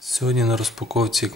Сьогодні на розпаковці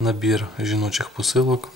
набір жіночих посилок.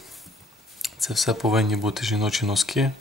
Це все повинні бути жіночі носки.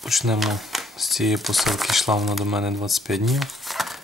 Почнемо з цієї посилки. Йшла вона до мене 25 днів.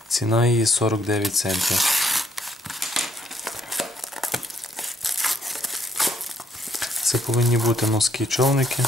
Ціна її 49 центів. Це повинні бути носки-човники.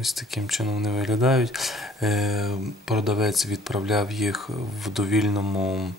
Ось таким чином вони виглядають. Е, Продавець відправляв їх в довільному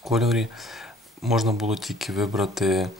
кольорі. Можна було тільки вибрати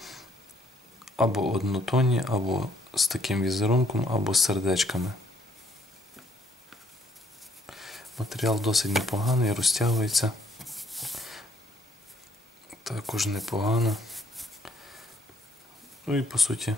або однотонні, або з таким візерунком, або з сердечками. Матеріал досить непоганий, розтягується. Також непогано. Ну і по суті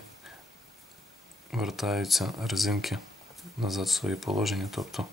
вертаються резинки назад в своє положення, тобто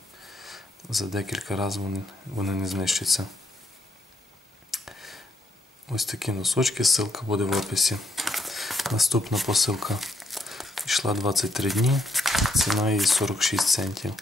за декілька разів вони, вони не знищаться. Ось такі носочки, ссылка буде в описі. Наступна посилка йшла 23 дні, ціна її 46 центів.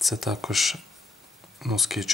Це також носки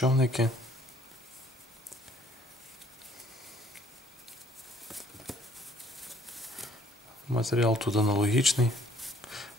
Матеріал тут аналогічний.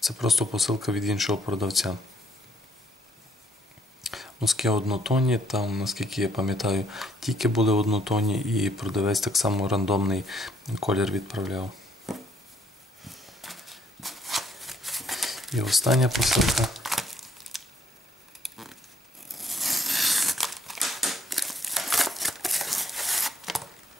Це просто посилка від іншого продавця. Носки однотонні, там, наскільки я пам'ятаю, тільки були однотонні і продавець так само рандомний колір відправляв. І остання посилка.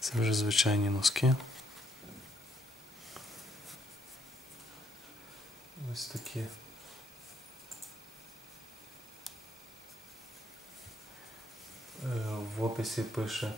Це вже звичайні носки. Ось такі. Е, В описі пише,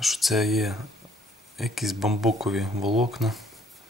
що це є якісь бамбукові волокна.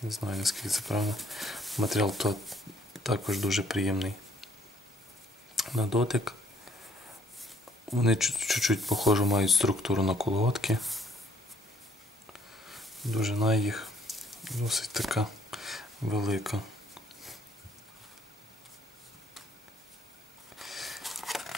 Не знаю наскільки це правильно. Матеріал то також дуже приємний. На дотик. Вони чуть-чуть похожу мають структуру на колготки. Довжина їх досить така велика.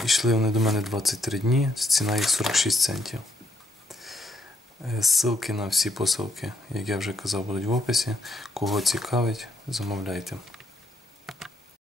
Ішли вони до мене 23 дні, ціна їх 46 центів. Е, ссылки на всі посилки, як я вже казав, будуть в описі. Кого цікавить, замовляйте.